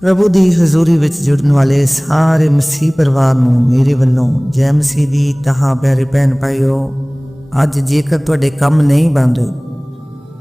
ਪ੍ਰਭੂ ਦੀ ਹਜ਼ੂਰੀ ਵਿੱਚ ਜੁੜਨ ਵਾਲੇ ਸਾਰੇ ਮਸੀਹ ਪਰਿਵਾਰ ਨੂੰ ਮੇਰੇ ਵੱਲੋਂ ਜੈ ਮਸੀਹ ਦੀ ਤਹਾਂ ਪਿਆਰੇ ਭੈਣ ਭਾਈਓ, ਅੱਜ ਜੇਕਰ ਤੁਹਾਡੇ ਕੰਮ ਨਹੀਂ ਬੰਦ,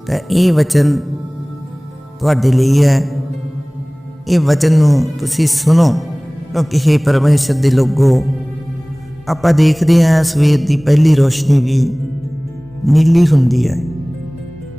ਤਾਂ ਇਹ ਵਚਨ ਤੁਹਾਡੇ ਲਈ ਹੈ। ਇਹ ਵਚਨ ਨੂੰ ਤੁਸੀਂ ਸੁਣੋ, ਕਿਉਂਕਿ ਇਹ ਪਰਮੇਸ਼ਰ ਦੇ ਲੋਗੋ, ਆਪਾਂ ਦੇਖਦੇ ਹਾਂ ਸਵੇਰ ਦੀ ਪਹਿਲੀ ਰੋਸ਼ਨੀ ਵੀ ਨੀਲੀ ਹੁੰਦੀ ਹੈ।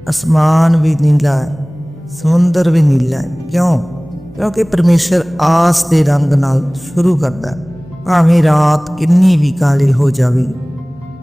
ਅਸਮਾਨ ਵੀ ਨੀਲਾ ਹੈ, ਸਮੁੰਦਰ ਵੀ ਨੀਲਾ ਹੈ। ਕਿਉਂ? ਕਿਉਂਕਿ ਪਰਮੇਸ਼ਰ ਆਸ ਦੇ ਰੰਗ ਨਾਲ ਸ਼ੁਰੂ ਕਰਦਾ ਹੈ। ਭਾਵੇਂ ਰਾਤ ਕਿੰਨੀ ਵੀ ਕਾਲੀ ਹੋ ਜਾਵੇ,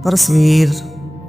ਪਰ ਸਵੇਰ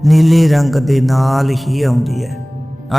ਨੀਲੇ ਰੰਗ ਦੇ ਨਾਲ ਹੀ ਆਉਂਦੀ ਹੈ।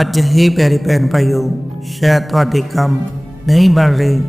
ਅੱਜ ਹੀ ਪਿਆਰੇ ਭੈਣ ਭਾਈਓ, ਸ਼ਾਇਦ ਤੁਹਾਡੇ ਕੰਮ ਨਹੀਂ ਬਣ ਰਹੇ।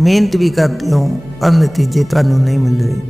ਮਿਹਨਤ ਵੀ ਕਰਦੇ ਹੋ, ਪਰ ਨਤੀਜੇ ਤੁਹਾਨੂੰ ਨਹੀਂ ਮਿਲ ਰਹੇ।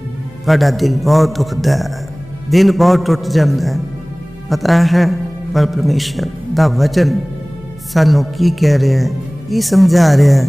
ਤੁਹਾਡਾ ਦਿਲ ਬਹੁਤ ਦੁਖਦਾ ਹੈ। ਦਿਲ ਬਹੁਤ ਟੁੱਟ ਜਾਂਦਾ ਹੈ। ਪਤਾ ਹੈ, ਪਰ ਪਰਮੇਸ਼ਰ ਦਾ ਵਚਨ ਸਾਨੂੰ ਕੀ ਕਹਿ ਰਿਹਾ ਹੈ? ਕੀ ਸਮਝਾ ਰਿਹਾ ਹੈ?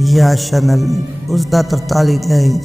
ਯਾ ਸ਼ਨਲ ਉਸ ਦਾ 43 ਤੇ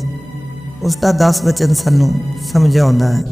ਉਸ ਦਾ 10 ਵਚਨ ਸਾਨੂੰ ਸਮਝਾਉਂਦਾ ਹੈ,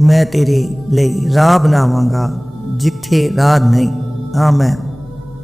ਮੈਂ ਤੇਰੇ ਲਈ ਰਾਹ ਬਣਾਵਾਂਗਾ, ਜਿੱਥੇ ਰਾਹ ਨਹੀਂ। ਆਮੈਨ।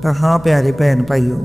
ਤਾਂ ਹਾਂ ਪਿਆਰੇ ਭੈਣ ਭਾਈਓ,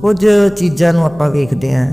ਕੁਝ ਚੀਜ਼ਾਂ ਨੂੰ ਆਪਾਂ ਵੇਖਦੇ ਹਾਂ,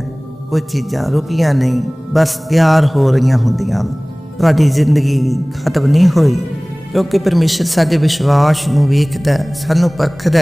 ਕੁਝ ਚੀਜ਼ਾਂ ਰੁਕੀਆਂ ਨਹੀਂ, ਬਸ ਤਿਆਰ ਹੋ ਰਹੀਆਂ ਹੁੰਦੀਆਂ ਹਨ। ਤੁਹਾਡੀ ਜ਼ਿੰਦਗੀ ਵੀ ਖਤਮ ਨਹੀਂ ਹੋਈ, ਕਿਉਂਕਿ ਪਰਮੇਸ਼ਰ ਸਾਡੇ ਵਿਸ਼ਵਾਸ ਨੂੰ ਵੇਖਦਾ ਸਾਨੂੰ ਪਰਖਦਾ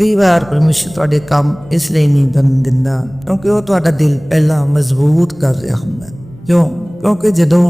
ਕਈ ਵਾਰ ਪਰਮੇਸ਼ਰ ਤੁਹਾਡੇ ਕੰਮ ਇਸ ਲਈ ਨਹੀਂ ਕਰਨ ਦਿੰਦਾ, ਕਿਉਂਕਿ ਉਹ ਤੁਹਾਡਾ ਦਿਲ ਪਹਿਲਾਂ ਮਜ਼ਬੂਤ ਕਰ ਰਿਹਾ ਹੁੰਦਾ ਕਿਉਂ? ਕਿਉਂਕਿ ਜਦੋਂ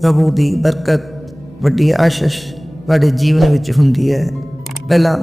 ਪ੍ਰਭੂ ਦੀ ਬਰਕਤ, ਵੱਡੀ ਆਸ਼ੀਸ਼ ਤੁਹਾਡੇ ਜੀਵਨ ਵਿੱਚ ਹੁੰਦੀ ਹੈ, ਪਹਿਲਾਂ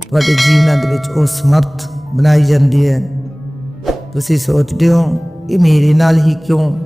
ਤੁਹਾਡੇ ਜੀਵਨਾਂ ਦੇ ਵਿੱਚ ਉਹ ਸਮਰਥ ਬਣਾਈ ਜਾਂਦੀ ਹੈ। ਤੁਸੀਂ ਸੋਚਦੇ ਹੋ ਕਿ ਮੇਰੇ ਨਾਲ ਹੀ ਕਿਉਂ?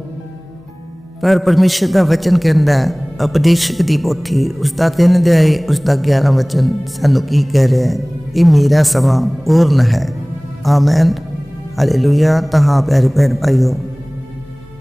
ਪਰ ਪਰਮੇਸ਼ਰ ਦਾ ਵਚਨ ਕਹਿੰਦਾ ਹੈ, ਉਪਦੇਸ਼ਕ ਦੀ ਪੋਥੀ ਉਸ ਦਾ ਤਿੰਨ ਅਧਿਆਏ ਉਸ ਦਾ 11 ਵਚਨ ਸਾਨੂੰ ਕੀ ਕਹਿ ਰਿਹਾ ਹੈ? ਇਹ ਮੇਰਾ ਸਮਾਂ ਪੂਰਨ ਹੈ। ਆਮੇਨ। ਹਾਲੇਲੂਇਆ। ਤਾਂ ਪਿਆਰੇ ਭੈਣ ਭਾਈਓ,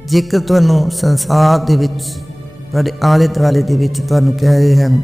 ਜੇਕਰ ਤੁਹਾਨੂੰ ਸੰਸਾਰ ਦੇ ਵਿੱਚ, ਤੁਹਾਡੇ ਆਲੇ ਦੁਆਲੇ ਦੇ ਵਿੱਚ ਤੁਹਾਨੂੰ ਕਹਿ ਰਹੇ ਹਨ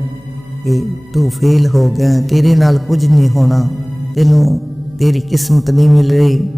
ਕਿ ਤੂੰ ਫੇਲ ਹੋ ਗਿਆ, ਤੇਰੇ ਨਾਲ ਕੁਝ ਨਹੀਂ ਹੋਣਾ, ਤੈਨੂੰ ਤੇਰੀ ਕਿਸਮਤ ਨਹੀਂ ਮਿਲ ਰਹੀ,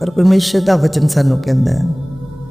ਪਰ ਪਰਮੇਸ਼ਰ ਦਾ ਵਚਨ ਸਾਨੂੰ ਕਹਿੰਦਾ ਹੈ,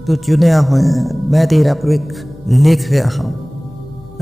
ਤੂੰ ਚੁਣਿਆ ਹੋਇਆ ਹੈ, ਮੈਂ ਤੇਰਾ ਭਵਿੱਖ ਲਿਖ ਰਿਹਾ ਹਾਂ।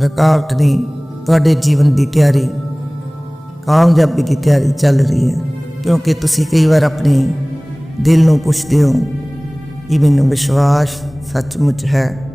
ਰਕਾਵਟ ਨਹੀਂ, ਤੁਹਾਡੇ ਜੀਵਨ ਦੀ ਤਿਆਰੀ ਕਾਮਯਾਬੀ ਦੀ ਤਿਆਰੀ ਚੱਲ ਰਹੀ ਹੈ। ਕਿਉਂਕਿ ਤੁਸੀਂ ਕਈ ਵਾਰ ਆਪਣੇ ਦਿਲ ਨੂੰ ਪੁੱਛਦੇ ਹੋ ਕਿ ਮੈਨੂੰ ਵਿਸ਼ਵਾਸ ਸੱਚਮੁੱਚ ਹੈ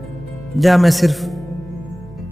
ਜਾਂ ਮੈਂ ਸਿਰਫ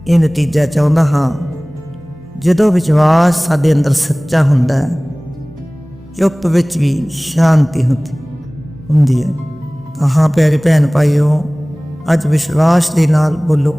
ਇਹ ਨਤੀਜਾ ਚਾਹੁੰਦਾ ਹਾਂ, ਜਦੋਂ ਵਿਸ਼ਵਾਸ ਸਾਡੇ ਅੰਦਰ ਸੱਚਾ ਹੁੰਦਾ ਹੈ, ਚੁੱਪ ਵਿੱਚ ਵੀ ਸ਼ਾਂਤੀ ਹੁੰਦੀ ਹੁੰਦੀ ਹੈ। ਤਾਂ ਹਾਂ ਪਿਆਰੇ ਭੈਣ ਭਾਈਓ, ਅੱਜ ਵਿਸ਼ਵਾਸ ਦੇ ਨਾਲ ਬੋਲੋ,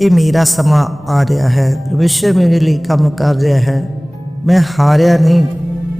ਇਹ ਮੇਰਾ ਸਮਾਂ ਆ ਰਿਹਾ ਹੈ। ਪਰਮੇਸ਼ਰ ਮੇਰੇ ਲਈ ਕੰਮ ਕਰ ਰਿਹਾ ਹੈ। ਮੈਂ ਹਾਰਿਆ ਨਹੀਂ,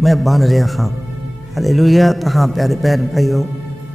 ਮੈਂ ਬਣ ਰਿਹਾ ਹਾਂ। ਹਾਲੇਲੂਇਆ ਤਾਂ ਹਾਂ ਪਿਆਰੇ ਭੈਣ ਭਾਈਓ,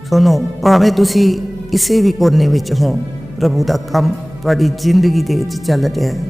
ਸੁਣੋ, ਭਾਵੇਂ ਤੁਸੀਂ ਕਿਸੇ ਵੀ ਕੋਨੇ ਵਿੱਚ ਹੋ, ਪ੍ਰਭੂ ਦਾ ਕੰਮ ਤੁਹਾਡੀ ਜ਼ਿੰਦਗੀ ਦੇ ਵਿੱਚ ਚੱਲ ਰਿਹਾ ਹੈ।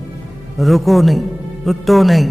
ਰੁਕੋ ਨਹੀਂ ਟੁੱਟੋ ਨਹੀਂ,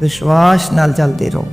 ਵਿਸ਼ਵਾਸ ਨਾਲ ਚੱਲਦੇ ਰਹੋ।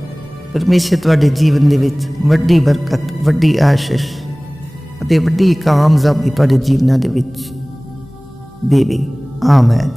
ਪਰਮੇਸ਼ਰ ਤੁਹਾਡੇ ਜੀਵਨ ਦੇ ਵਿੱਚ ਵੱਡੀ ਬਰਕਤ, ਵੱਡੀ ਆਸ਼ੀਸ਼ ਅਤੇ ਵੱਡੀ ਕਾਮਯਾਬੀ ਤੁਹਾਡੇ ਜੀਵਨਾਂ ਦੇ ਵਿੱਚ ਦੇਵੇ। ਆਮੇਨ